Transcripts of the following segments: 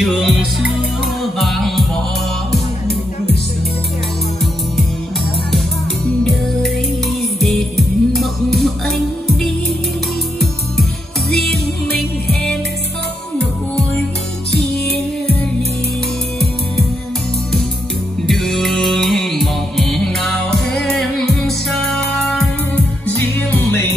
trường xưa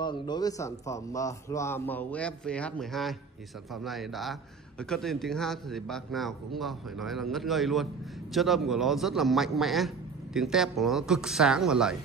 Vâng, đối với sản phẩm uh, loa MUF VH12 thì sản phẩm này đã ờ, cất lên tiếng hát thì bác nào cũng uh, phải nói là ngất ngây luôn. Chất âm của nó rất là mạnh mẽ, tiếng tép của nó cực sáng và lẩy.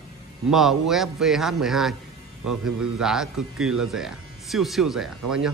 MUF VH12. Vâng, thì giá cực kỳ là rẻ, siêu siêu rẻ các bác nhá.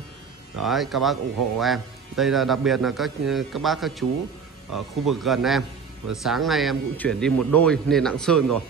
Đấy, các bác ủng hộ em. Đây là đặc biệt là các các bác các chú ở khu vực gần em. Và sáng nay em cũng chuyển đi một đôi lên Lạng Sơn rồi.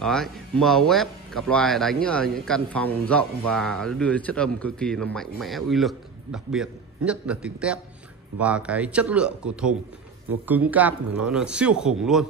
Đấy, MUF cặp loa đánh ở những căn phòng rộng và đưa chất âm cực kỳ là mạnh mẽ uy lực đặc biệt nhất là tiếng tép và cái chất lượng của thùng. Nó cứng cáp của nó là siêu khủng luôn.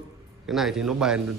Cái này thì nó bền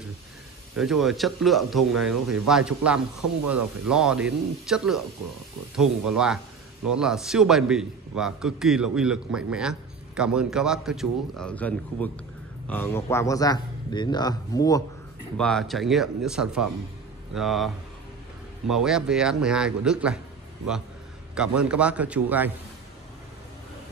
nói chung là chất lượng thùng này nó phải vài chục năm không bao giờ phải lo đến chất lượng của, của thùng và loa. Nó là siêu bền bỉ và cực kỳ là uy lực mạnh mẽ. Cảm ơn các bác các chú ở gần khu vực uh, Ngọc Quang Bắc Giang đến uh, mua và trải nghiệm những sản phẩm uh, màu FVN 12 của Đức này. Vâng cảm ơn các bác các chú các anh.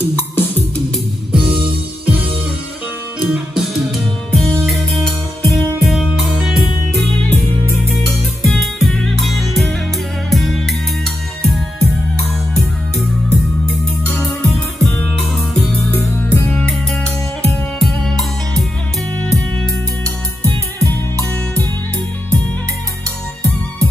vâng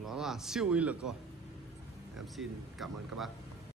nó là siêu uy lực rồi. Em xin cảm ơn các bác.